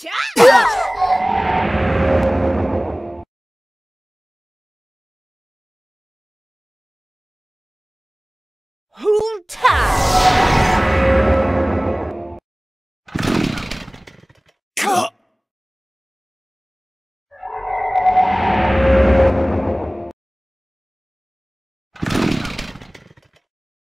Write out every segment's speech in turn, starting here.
In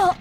Oh!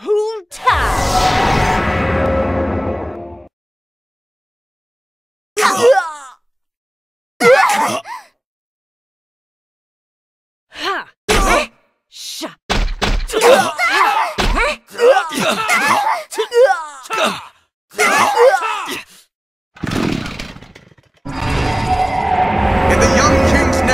In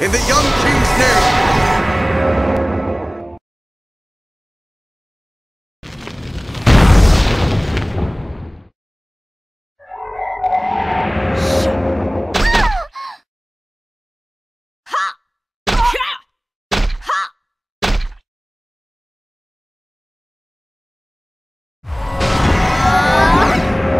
In the young king's name!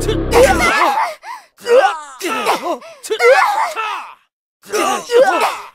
吃吃吃吃吃吃吃吃吃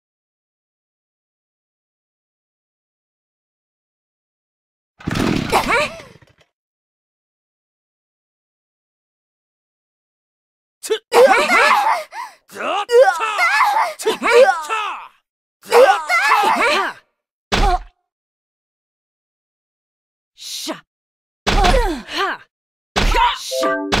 shot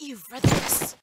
I'll get you for this.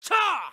Cha!